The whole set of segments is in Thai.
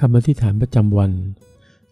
คำอธิษฐานประจำวัน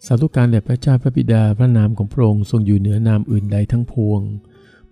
สาธุการแด่พระเจ้าพระบิดาพระนามของพระองค์ทรงอยู่เหนือนามอื่นใดทั้งพวง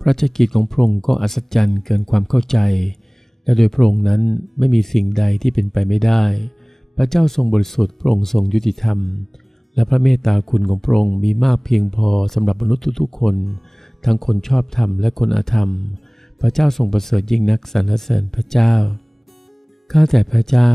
พระเจ้ากิจของพระองค์ก็อัศจรรย์เกินความเข้าใจ และโดยพระองค์นั้นไม่มีสิ่งใดที่เป็นไปไม่ได้ พระเจ้าทรงบริสุทธิ์พระองค์ทรงยุติธรรม และพระเมตตาคุณของพระองค์มีมากเพียงพอสำหรับมนุษย์ทุกๆคน ทั้งคนชอบธรรมและคนอาธรรม พระเจ้าทรงประเสริฐยิ่งนักสรรเสริญพระเจ้าข้าแต่พระเจ้า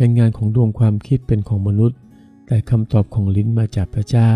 เป็นงานของดวงความคิดเป็นของมนุษย์ แต่คำตอบของลิ้นมาจากพระเจ้า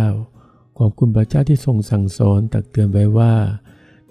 ขอบคุณพระเจ้าที่ทรงสั่งสอนตักเตือนไว้ว่า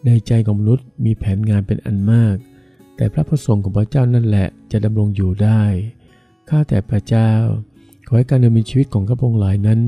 ในใจของมนุษย์มีแผนงานเป็นอันมาก แต่พระประสงค์ของพระเจ้านั่นแหละจะดำรงอยู่ได้ ข้าแต่พระเจ้า ขอให้การดำเนินชีวิตของข้าพงหลายนั้น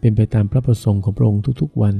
เป็นไปตามพระประสงค์ของพระองค์ทุกๆวัน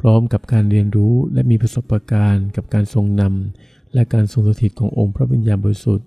พร้อมกับการเรียนรู้และมีประสบการณ์ กับการทรงนำและการทรงสถิตขององค์พระวิญญาณบริสุทธิ์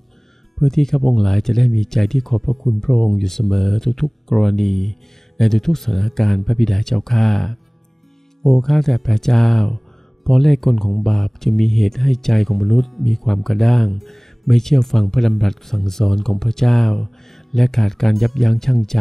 เพื่อที่ข้าพองค์หลายจะได้มีใจที่ขอบพระคุณพระองค์อยู่เสมอทุกๆ กรณี ในทุกๆสถานการณ์พระบิดาเจ้าข้าโอ้ข้าแต่พระเจ้า เพราะเล่กลของบาปจึงมีเหตุให้ใจของมนุษย์มีความกระด้าง ไม่เชื่อฟังพระดำรัสสั่งสอนของพระเจ้า และขาดการยับยั้งชั่งใจ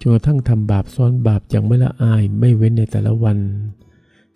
จนกระทั่งทำบาปซ้อนบาปอย่างไม่ละอายไม่เว้นในแต่ละวัน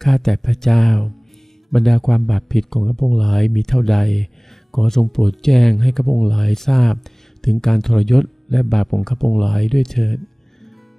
ข้าแต่พระเจ้า บรรดาความบาปผิดของข้าพงหลายมีเท่าใด ขอทรงโปรดแจ้งให้ข้าพงหลายทราบ ถึงการทรยศและบาปของข้าพงหลายด้วยเถิด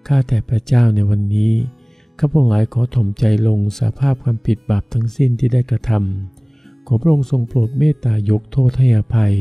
ข้าแต่พระเจ้าในวันนี้ ข้าพงหลายขอถ่อมใจลงสาภาพความผิดบาปทั้งสิ้นที่ได้กระทำขอพระองค์ทรงโปรดเมตตายกโทษให้อภัย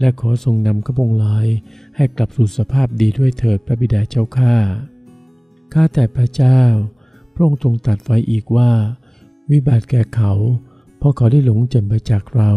และขอทรงนำข้าพงหลาย ให้กลับสู่สภาพดีด้วยเถิดพระบิดาเจ้าข้า ข้าแต่พระเจ้า พระองค์ทรงตัดไว้อีกว่า วิบากแก่เขา เพราะเขาได้หลงจำไปจากเรา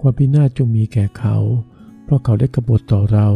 ความพินาศจงมีแก่เขา เพราะเขาได้กบฏต่อเรา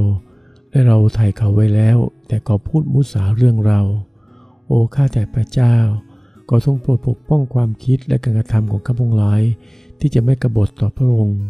และเราไถ่เขาไว้แล้ว แต่เขาพูดมุสาเรื่องเรา โอ้ข้าแต่พระเจ้า ก็ทรงโปรดปกป้องความคิดและการกระทำของข้าพงหลาย ที่จะไม่กบฏต่อพระองค์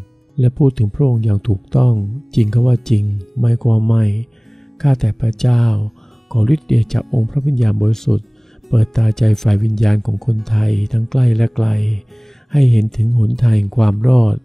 และพูดถึงพระองค์อย่างถูกต้อง จริงก็ว่าจริง ไม่ก็ว่ไม่ข้าแต่พระเจ้า ขอฤทธิ์เดชจากองค์พระวิญญาณบริสุทธิ์ เปิดตาใจฝ่ายวิญญาณของคนไทยทั้งใกล้และไกล ให้เห็นถึงหนทางแห่งความรอด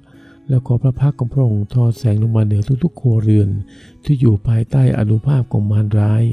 แล้วขอพระพักของพระองค์ทอดแสงลงมาเหนือทุกๆครัวเรือน ที่อยู่ภายใต้อนุภาพของมารร้าย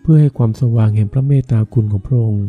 เพื่อให้ความสว่างแห่งพระเมตตาคุณของพระองค์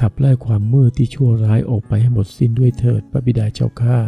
ขับไล่ความมืดที่ชั่วร้ายออกไปให้หมดสิ้นด้วยเถิดพระบิดาเจ้าข้า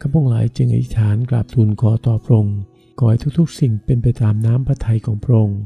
ข้าพงหลายจึงอธิษฐานกราบทูลขอต่อพระองค์ขอให้ทุกๆ สิ่งเป็นไปตามน้ำพระทัยของพระองค์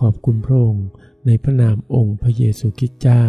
ขอบคุณพระองค์ในพระนามองค์พระเยซูคริสต์เจ้า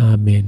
อาเมน